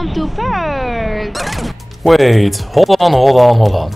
Welcome to Perth! Wait, hold on, hold on, hold on.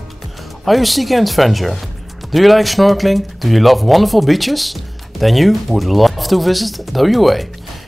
Are you seeking adventure? Do you like snorkeling? Do you love wonderful beaches? Then you would love to visit WA.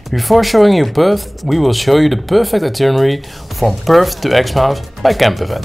Before showing you Perth, we will show you the perfect itinerary from Perth to Exmouth by Campervan.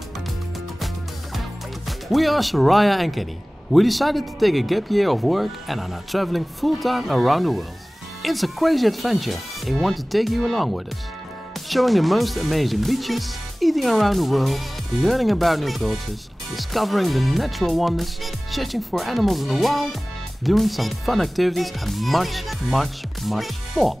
We are Soraya and Kenny. We decided to take a gap year of work and are now traveling full time around the world. It's a crazy adventure and we want to take you along with us. Showing the most amazing beaches, eating around the world, learning about new cultures, discovering the natural wonders, searching for animals in the wild, doing some fun activities and much, much, much more.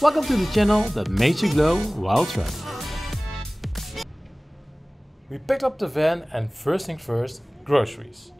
Welcome to the channel that makes you glow while traveling. We picked up the van and first thing first, groceries.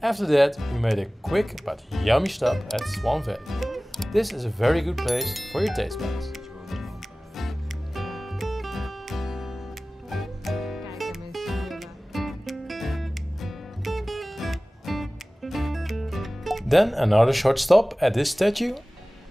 After that, we made a quick but yummy stop at Swan Valley. This is a very good place for your taste buds. Then another short stop at this statue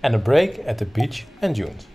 and a break at the beach and dunes.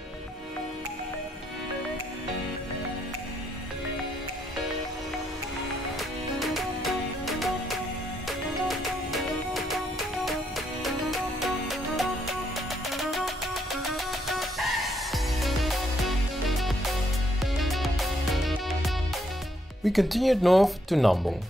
We continued north to Nambung,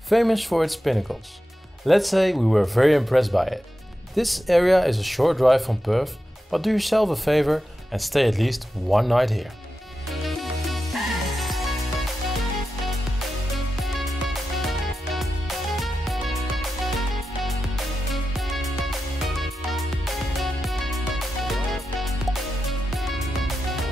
famous for its pinnacles. Let's say we were very impressed by it. This area is a short drive from Perth, but do yourself a favor and stay at least one night here.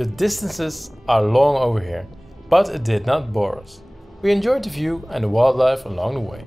The distances are long over here, but it did not bore us. We enjoyed the view and the wildlife along the way,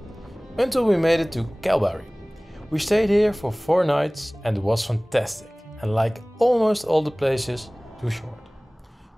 until we made it to Kalbarri. We stayed here for four nights and it was fantastic, and like almost all the places, too short.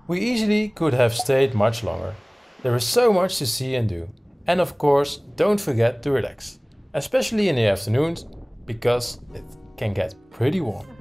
We easily could have stayed much longer. There is so much to see and do. And of course, don't forget to relax, especially in the afternoons, because it can get pretty warm.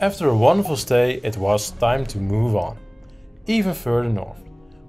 After a wonderful stay, it was time to move on, even further north.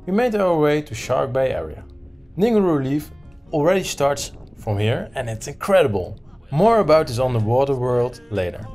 We made our way to Shark Bay area. Ningaloo Reef already starts from here and it's incredible. More about this underwater world later.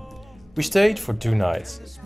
We stayed for two nights.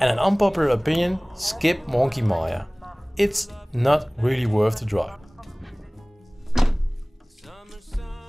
And an unpopular opinion, skip Monkey Mia. It's not really worth the drive.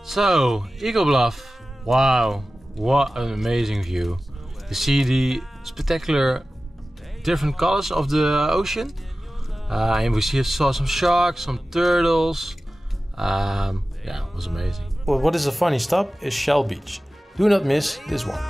So, Eagle Bluff. Wow, what an amazing view. You see the spectacular different colors of the ocean. Uh, and we see, saw some sharks, some turtles. Um, yeah, it was amazing. Well, what is a funny stop is Shell Beach. Do not miss this one.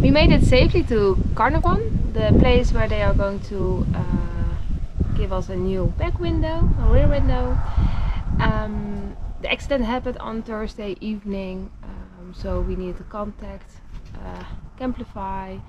We made it safely to Carnarvon, the place where they are going to uh, give us a new back window, a rear window. Um, the accident happened on Thursday evening, um, so we needed to contact uh, Camplify.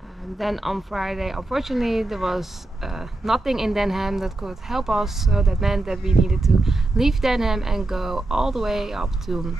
Um, then on Friday, unfortunately, there was uh, nothing in Denham that could help us, so that meant that we needed to leave Denham and go all the way up to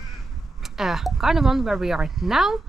uh, Carnarvon, where we are now.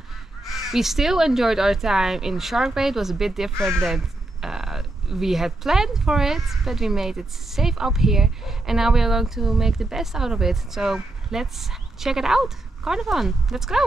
We still enjoyed our time in Shark Bay. It was a bit different than uh, we had planned for it, but we made it safe up here. And now we are going to make the best out of it. So let's check it out. Carnarvon, let's go.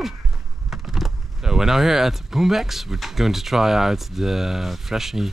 So we're now here at Bumbaks. We're going to try out the freshly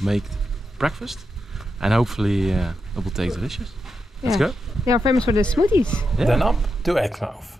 made breakfast. And hopefully uh, it will taste delicious. Let's Yeah. go. They are famous for the smoothies. Then up to Exmouth.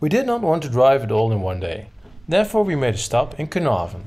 We did not want to drive it all in one day. Therefore we made a stop in Carnarvon.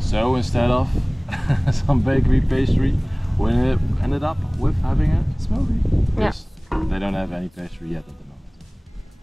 So instead of some bakery pastry, we ended up with having a smoothie. Yeah. Because They don't have any pastry yet at the moment.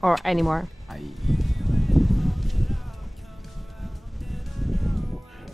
Or anymore. Aye.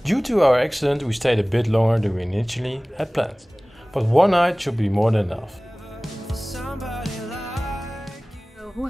Due to our accident we stayed a bit longer than we initially had planned, but one night should be more than enough.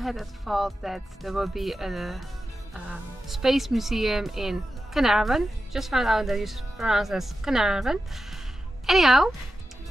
Had at thought that there will be a um, space museum in Carnarvon? Just found out that it's pronounced as Carnarvon. Anyhow,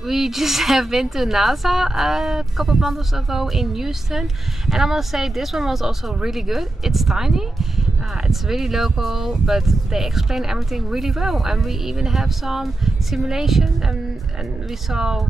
we just have been to NASA a couple months ago in Houston and I must say this one was also really good. It's tiny, uh, it's really local but they explain everything really well and we even have some simulation and, and we saw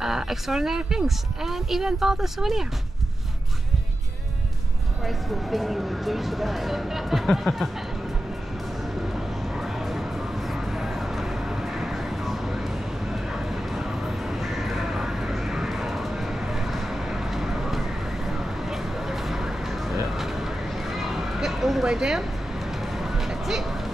uh, extraordinary things and even bought a souvenir. Yep,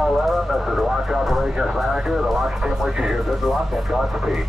Delta 11, this is launch operations manager. The launch team wishes you good luck and Godspeed.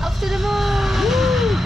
Up to the moon!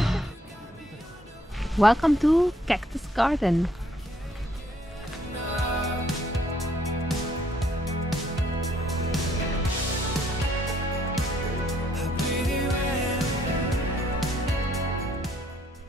Welcome to Cactus Garden.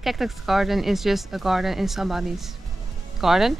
Cactus Garden is just a garden in somebody's garden,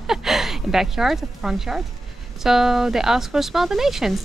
in backyard, front yard. So they ask for small donations.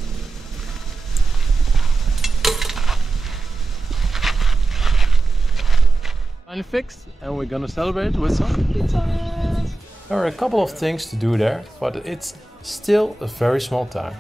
Finally fixed and we're gonna celebrate with some pizzas. There are a couple of things to do there, but it's still a very small town.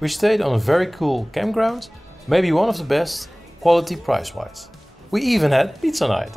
We stayed on a very cool campground, maybe one of the best, quality price wise. We even had pizza night.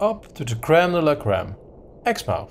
Up to the creme de la creme, Exmouth.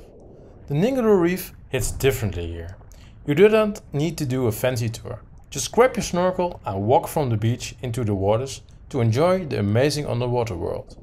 The Ningaloo Reef hits differently here. You do not need to do a fancy tour. Just grab your snorkel and walk from the beach into the waters to enjoy the amazing underwater world.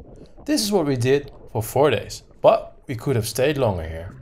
This is what we did for 4 days, but we could have stayed longer here.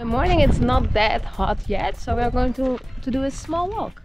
The morning it's not that hot yet, so we're going to, to do a small walk.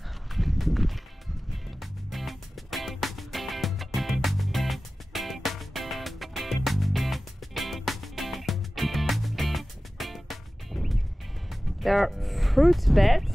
There are fruit beds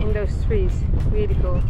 in those trees. Really cool.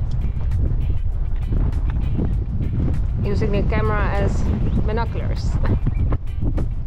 Using the camera as binoculars.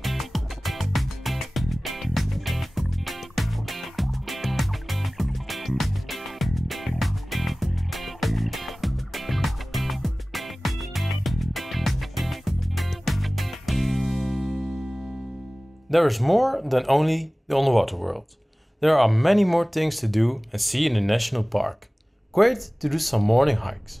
There is more than only the underwater world. There are many more things to do and see in the national park. Great to do some morning hikes.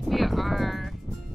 We are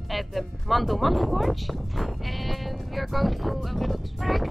at the Mandu Mandu Gorge and we are going to do a little trek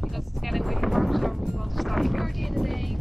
because it's getting really warm so we want to start early in the day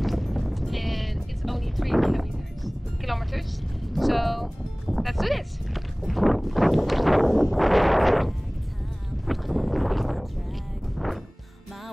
and it's only 3 kilometers, kilometers so let's do this!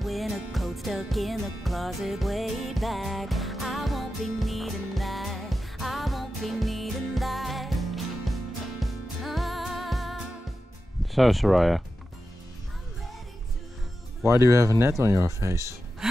My winter coat stuck in the closet way back. I won't be needing that. I won't be needing that. Ah, So, Soraya, I'm ready to why do you have a net on your face?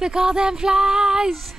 The goddamn flies!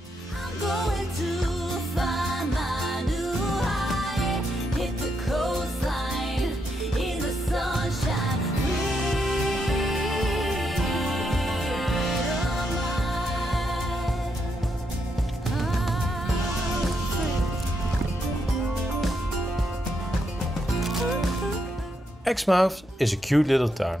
Exmouth is a cute little town.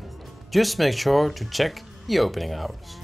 Just make sure to check the opening hours.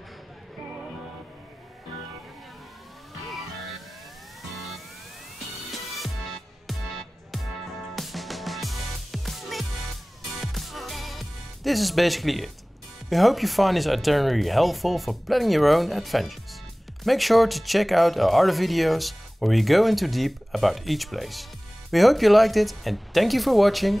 This is basically it. We hope you find this itinerary helpful for planning your own adventures. Make sure to check out our other videos where we go into deep about each place. We hope you liked it and thank you for watching